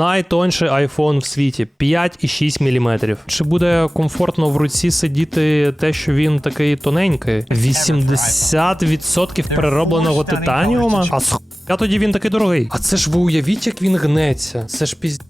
Найтонший iPhone в світі 5,6 мм. Чи буде комфортно в руці сидіти те, що він такий тоненький? 80% переробленого титаніума? А схуя тоді він такий дорогий. А це ж ви уявіть, як він гнеться. Це ж піз...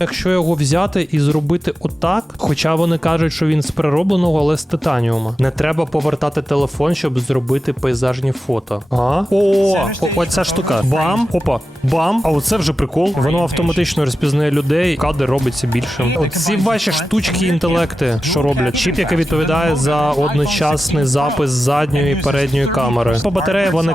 Якщо його взяти і зробити отак, хоча вони кажуть, що він з переробленого, але з титаніума. Не треба повертати телефон, щоб зробити пейзажні фото. А? О, о, оця штука. Бам, опа, бам. А оце вже прикол. Воно автоматично розпізнає людей, кадр робиться більшим. Оці ваші штучки інтелекти, що роблять. Чіп, який відповідає за одночасний запис задньої і передньої камери. По батареї вони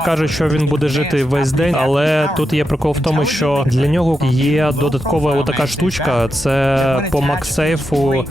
кажуть, що він буде жити весь день, але тут є прикол в тому, що для нього є додаткова отака штучка. Це по Максейфу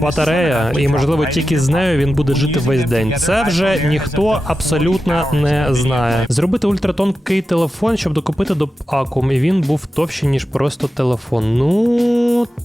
батарея, і можливо тільки з нею він буде жити весь день. Це вже ніхто абсолютно не знає. Зробити ультратонкий телефон, щоб докупити до акум, і він був товщий, ніж просто телефон. Ну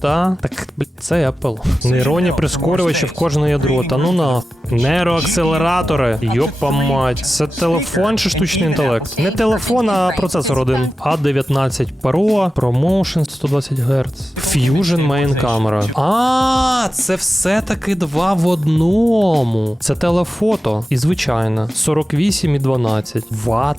та так це Apple. Нейронні прискорювачі в кожне ядро. Та ну на нейроакселератори. Йопа мать, це телефон чи штучний інтелект? Не телефон, а процесор один. A19 Pro, ProMotion 120 Гц. Fusion Main камера. А, це все таки два в одному. Це телефото. І звичайно, 48 і 12. Ват.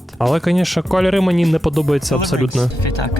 Але, звісно, кольори мені не подобаються абсолютно.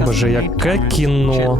Боже, яке кіно.